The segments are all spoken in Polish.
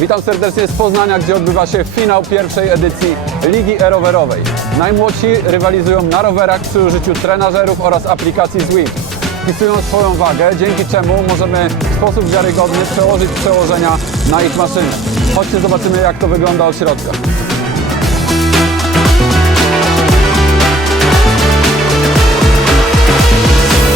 Witam serdecznie z Poznania, gdzie odbywa się finał pierwszej edycji Ligi E-Rowerowej. Najmłodsi rywalizują na rowerach przy użyciu trenażerów oraz aplikacji Zwift. Wpisują swoją wagę, dzięki czemu możemy w sposób wiarygodny przełożyć przełożenia na ich maszyny. Chodźcie zobaczymy jak to wygląda od środka.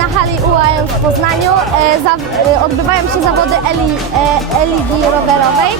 Na hali UAM w Poznaniu. E, za, e, odbywają się zawody Eli, e, Eligi rowerowej.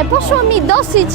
E, poszło mi dosyć...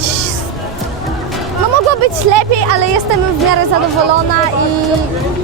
No mogło być lepiej, ale jestem w miarę zadowolona i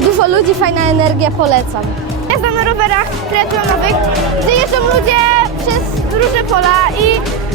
dużo ludzi, fajna energia, polecam. Jeżdżam na rowerach triatlonowych, gdzie jeżdżą ludzie przez różne pola i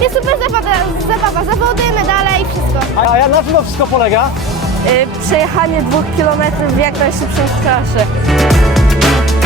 jest super zabawa, zabawa zawody, medale i wszystko. A, a na czym to wszystko polega? przejechanie dwóch kilometrów w jak najszybszym czasie. Thank you.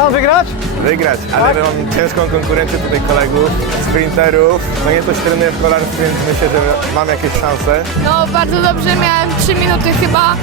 Plan wygrać? wygrać, ale my mamy ciężką konkurencję tutaj kolegów, sprinterów. No nie coś trenuję w kolarstwie, więc myślę, że mam jakieś szanse. No bardzo dobrze, miałem 3 minuty chyba.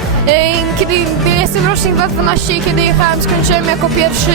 Kiedy jestem rocznik 2012 i kiedy jechałem, skończyłem jako pierwszy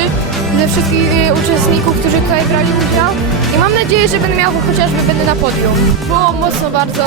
ze wszystkich yy, uczestników, którzy tutaj brali udział. I mam nadzieję, że będę miał chociażby będę na podium. Było mocno bardzo,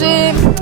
że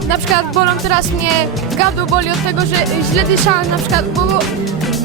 na przykład bolą teraz mnie gardło boli od tego, że źle dyszałem na przykład, bo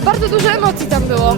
bardzo dużo emocji tam było.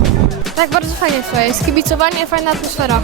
Tak, bardzo fajnie tutaj jest. Kibicowanie, fajna atmosfera.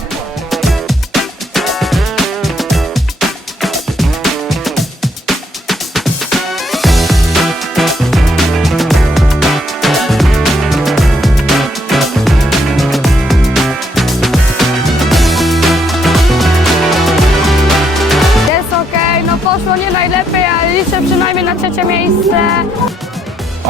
Jest okej, no poszło nie najlepiej, ale liczę przynajmniej na trzecie miejsce.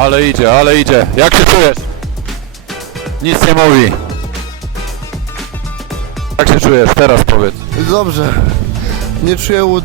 Ale idzie, ale idzie. Jak się czujesz? Nic nie mówi. Jak się czujesz? Teraz powiedz. Dobrze. Nie czuję łód.